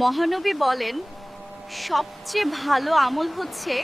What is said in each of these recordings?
মহানবী বলেন, সবচেয়ে ভালো আমল হচ্ছে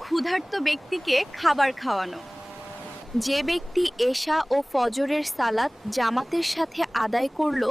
ক্ষুধার্ত ব্যক্তিকে খাবার খাওয়ানো। যে ব্যক্তি এশা ও ফজরের সালাত জামাতের সাথে আদায় করল,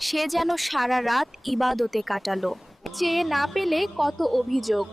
সে যেন সারা রাত ইবাদতে কাটালো। চেয়ে না পেলে কত অভিযোগ,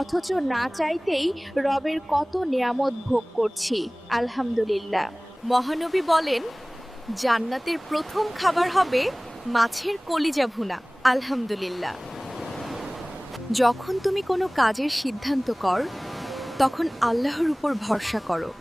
অথচ না চাইতেই রবের কত নিয়ামত ভোগ করছি, আলহামদুলিল্লাহ। মহানবী বলেন, জান্নাতের প্রথম খাবার হবে মাছের কলিজা ভুনা। আলহামদুলিল্লাহ। যখন তুমি কোনো কাজের সিদ্ধান্ত কর, তখন আল্লাহর উপর ভরসা করো।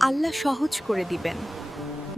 আল্লাহ সহজ করে দিবেন।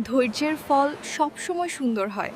ধৈর্যের ফল সবসময় সুন্দর হয়।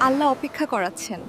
আল্লাহ অপেক্ষা করাচ্ছেন।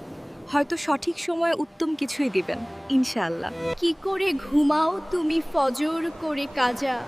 হয়তো সঠিক সময়ে উত্তম কিছুই দিবেন, ইনশাআল্লাহ। কি করে ঘুমাও তুমি ফজর করে কাজা?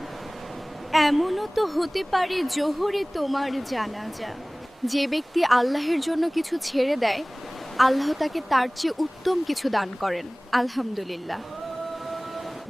এমনও তো হতে পারে জোহরে তোমার জানাজা। যে ব্যক্তি আল্লাহের জন্য কিছু ছেড়ে দেয় আল্লাহ তাকে তার চেয়ে উত্তম কিছু দান করেন, আলহামদুলিল্লাহ।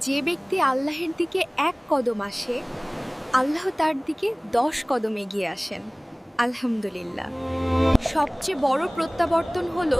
যে ব্যক্তি আল্লাহের দিকে এক কদম আসে, আল্লাহ তার দিকে দশ কদম এগিয়ে আসেন, আলহামদুলিল্লাহ। সবচেয়ে বড় প্রত্যাবর্তন হল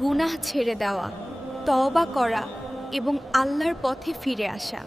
গুনাহ ছেড়ে দেওয়া, তওবা করা এবং আল্লাহর পথে ফিরে আসা।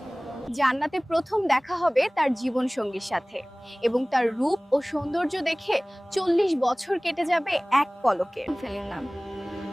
জান্নাতে প্রথম দেখা হবে তার জীবন সঙ্গীর সাথে এবং তার রূপ ও সৌন্দর্য দেখে চল্লিশ বছর কেটে যাবে এক পলকে। ফেলেন না।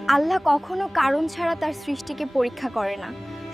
আল্লাহ কখনো কারণ ছাড়া তার সৃষ্টিকে পরীক্ষা করে না।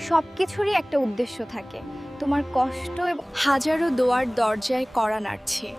সব কিছুরই একটা উদ্দেশ্য থাকে। তোমার কষ্ট হাজারো দোয়ার দরজায় করা নাড়ছে।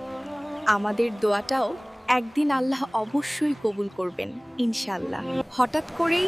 আমাদের দোয়াটাও একদিন আল্লাহ অবশ্যই কবুল করবেন ইনশাল্লাহ হঠাৎ করেই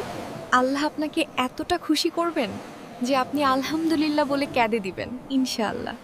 আল্লাহ আপনাকে এতটা খুশি করবেন যে আপনি আলহামদুলিল্লাহ বলে ক্যাদে দিবেন, ইনশাআল্লাহ।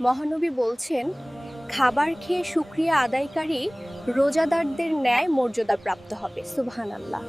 মহানবী বলছেন খাবার খেয়ে সুক্রিয়া আদায়কারী রোজাদারদের ন্যায় মর্যাদা প্রাপ্ত হবে। সুবহান আল্লাহ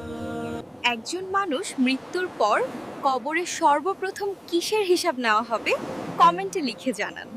একজন মানুষ মৃত্যুর পর কবরে সর্বপ্রথম কিসের হিসাব নেওয়া হবে? কমেন্টে লিখে জানান।